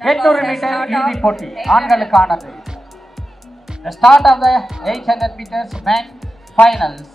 எட்நூறு மீட்டர் இறுதிப் போட்டி ஆண்களுக்கானது. The start of the 800 meters men finals.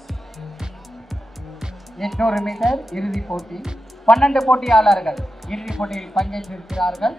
எட்நூறு மீட்டர் இறுதிப் போட்டி. பன்னெண்டு போட்டியாளர்கள் இறுதிப் போட்டியில் பங்கேற்றிருக்கிறார்கள்.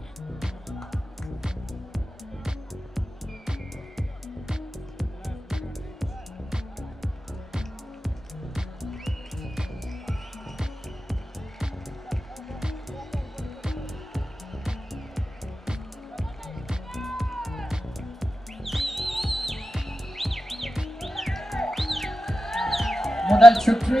முதல் சுற்று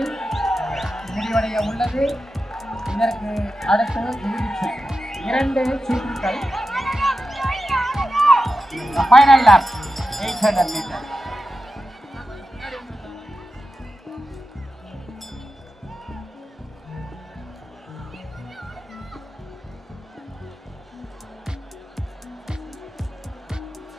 முடிவடைய உள்ளது. இதற்கு அடுத்தது இறுதி சுற்று. இரண்டு சுற்றுகள். Final lap eight hundred metre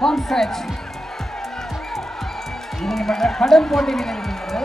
conference இது கடும் போட்டி நிலவுகிறது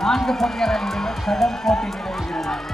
நான்கு போட்டியாளர்கள் கடன் போட்டி நிலவுகிறது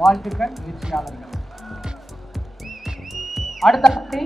வாழ்த்துக்கள் வெற்றியாளர்கள் அடுத்த போட்டி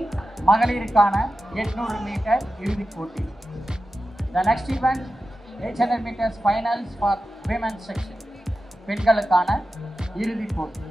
மகளிருக்கான எட்நூறு மீட்டர் இறுதிப் போட்டி. The next event eight hundred metres finals for women section பெண்களுக்கான இறுதிப் போட்டி.